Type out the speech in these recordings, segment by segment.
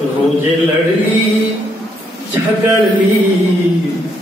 روزے لڑلی جھگڑلی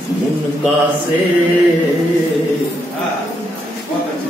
منکا سے۔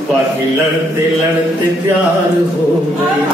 باقی لڑتے لڑتے پیار ہو گئی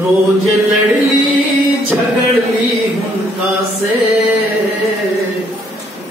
روز لڑلی جھگڑلی منکا سے۔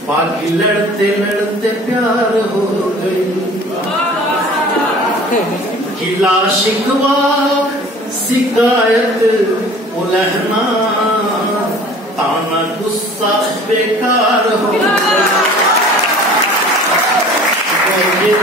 باقی لڑتے لڑتے پیار ہو گئی گلا شکوا شکایت الہنا تانا غصہ بیکار ہو گئی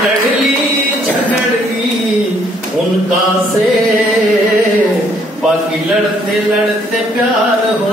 لڑلی جھگڑلی ان کا سے باقی لڑتے لڑتے پیار ہو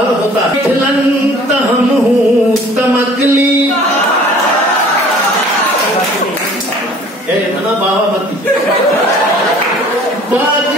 ہر ہوتا ہے ہم ہوں تمکلی۔ اتنا بابا مت باج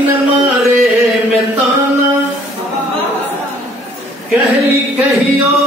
نمارے میں تانا۔ کہلی کہیو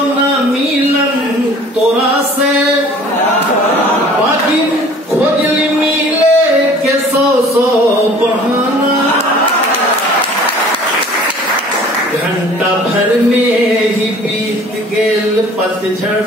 میں ہی بیت گیل پت جھڑ۔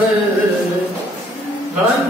ہاں،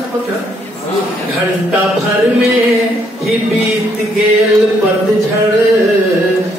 گھنٹہ بھر میں ہی بیت گیل پت جھڑ۔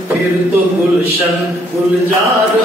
پھر تو گلشن گلجار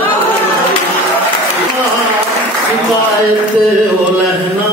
شکایت لہنا،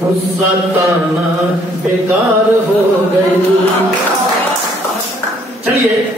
غصہ تانا بیکار ہو گئی۔ چلیے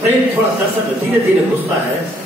پریم تھوڑا سا سب دھیرے دھیرے گھستا ہے۔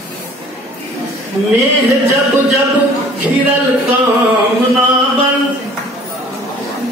میہ جب جب گھرل کام نہ بن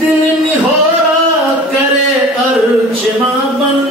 دل نہورا کرے ارچنا بن۔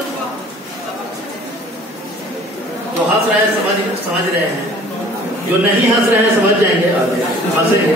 جو ہنس رہے ہیں، سمجھ سمجھ رہے ہیں۔ جو نہیں ہنس رہے ہیں، سمجھ جائیں گے۔ ہنسیں گے۔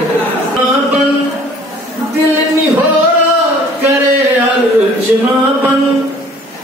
دل نہورا کرے ارچنا بن۔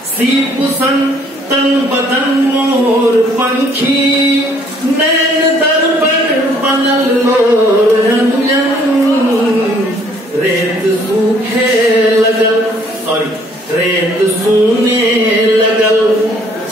سیپ سن تن بدن مور پنکھی، نین درپن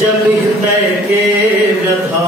جب ہردے کے وتھا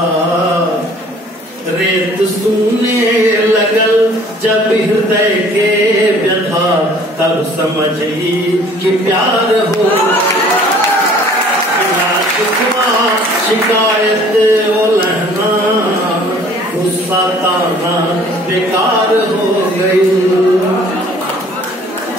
ریت سونے لگل۔ جب ہردے کے وتھا تب سمجھ کہ پیار ہو۔ شکایت لہنا۔ غصہ تانا، بیکار ہو گئی۔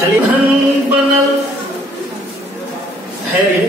چلی دھن بنل۔ دھیریہ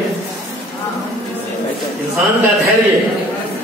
انسان کا دھیریہ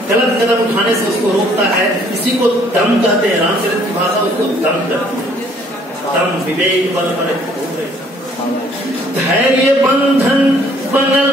غلط قدم اٹھانے سے اس کو روکتا ہے، اسی کو دم کہتے ہیں، رام چرت کی بھاشا اس کو دم کہتے ہیں۔ دم وویک بل پر دھیریہ بندھن، بنل،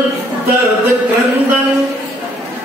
درد کرندن،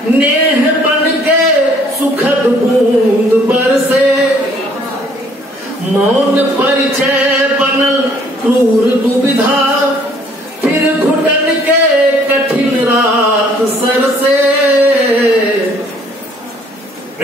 نیہ بن کے سکھد بوند برسے۔ مون پریچے بنل کرور دوبدھا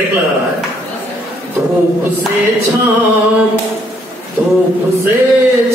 بریک لگا رہا ہے دھوپ سے چھاؤں دھوپ سے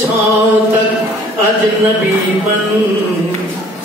چھاؤں تک اجنبی بن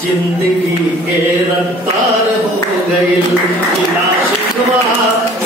زندگی کے رفتار ہو گئی شکوا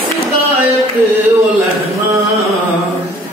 شکایت لہنا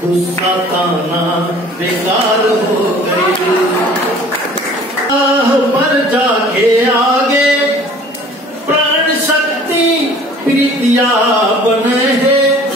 غصہ تانا بیکار ہو پریتیا بنے ہے۔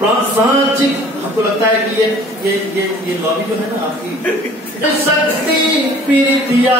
سانچک ہم جی، کو لگتا ہے کہ یہ یہ یہ یہ لابی جو ہے نا آپ کی۔ شکتی پیرتیا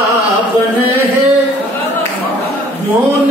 بنے ہے۔ مون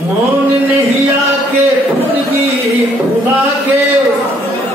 مون نہیں آ کے پھنگی پھلا کے۔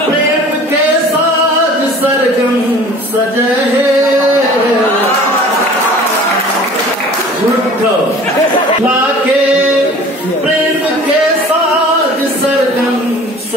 پریم کے ساتھ سرگم سجے ہے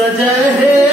سجے ہے۔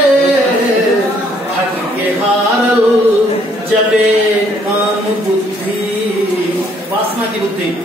حق کے ہارل جبے کام بدھی۔ واسنا کی بدھی۔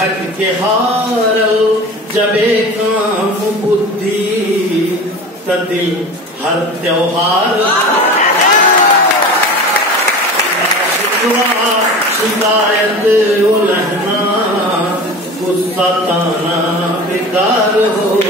حق کے ہارل جب کام بدھی۔ دل ہر تیوہار شکایت الہنا غصہ تانا بیکار ہو۔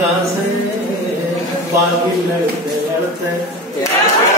ان کا باقی لڑتے لڑتے۔